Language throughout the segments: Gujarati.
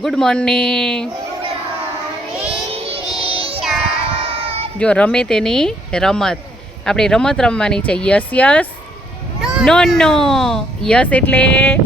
ગુડ મોર્નિંગ જો રમે તેની રમત. આપણે રમત રમવાની છે yes yes. No no yes એટલે?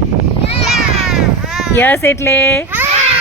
યસ એટલે?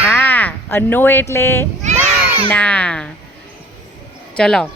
હા. નો એટલે? ના. ચલો.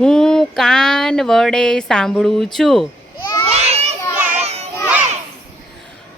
હું કાન વડે સાંભળું છું.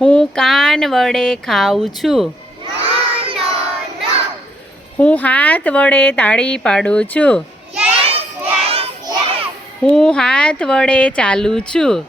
હું કાન વડે ખાઉં છું. હું હાથ વડે તાળી પાડું છું. હું હાથ વડે ચાલું છું.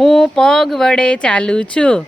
હું પગ વડે ચાલું છું.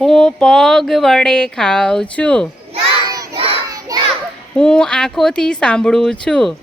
હું પગ વડે ખાઉં છું. હું આંખોથી સાંભળું છું.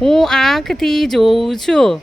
હું આંખથી જોઉં છું.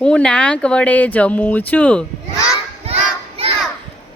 હું નાક વડે જમું છું.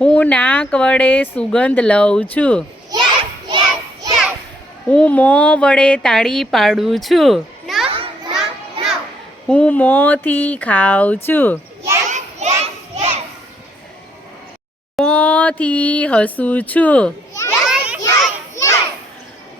હું નાક વડે સુગંધ લઉં છું. હું મોં વડે તાળી પાડું છું. હું મોંથી ખાઉં છું. મોંથી હસું છું.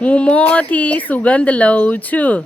હું મોંથી સુગંધ લઉં છું.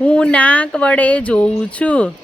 હું નાક વડે જોઉં છું.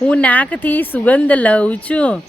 હું નાકથી સુગંધ લઉં છું.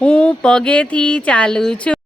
હું પગેથી ચાલું છું.